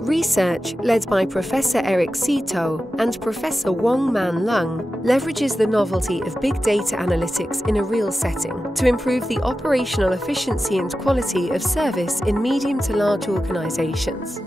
Research, led by Professor Eric See-To and Professor Wong Man-leung, leverages the novelty of big data analytics in a real setting to improve the operational efficiency and quality of service in medium to large organizations.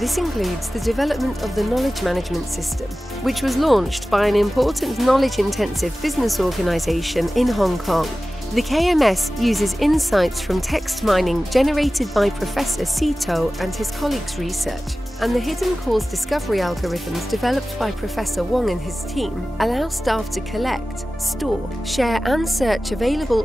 This includes the development of the Knowledge Management System, which was launched by an important knowledge intensive business organisation in Hong Kong. The KMS uses insights from text mining generated by Professor See-To and his colleagues' research, and the hidden cause discovery algorithms developed by Professor Wong and his team allow staff to collect, store, share, and search available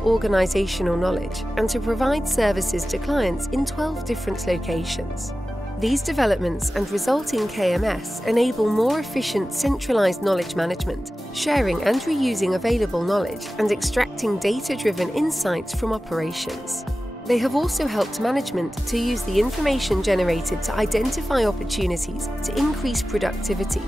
organisational knowledge and to provide services to clients in 12 different locations. These developments and resulting KMS enable more efficient centralized knowledge management, sharing and reusing available knowledge, and extracting data driven insights from operations. They have also helped management to use the information generated to identify opportunities to increase productivity,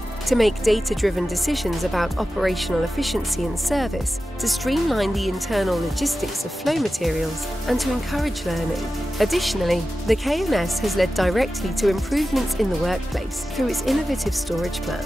to make data driven decisions about operational efficiency and service, to streamline the internal logistics of flow materials, and to encourage learning. Additionally, the KMS has led directly to improvements in the workplace through its innovative storage plan.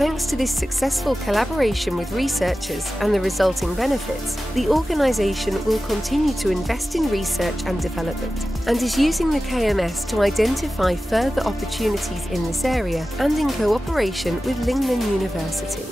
Thanks to this successful collaboration with researchers and the resulting benefits, the organisation will continue to invest in research and development and is using the KMS to identify further opportunities in this area and in cooperation with Lingnan University.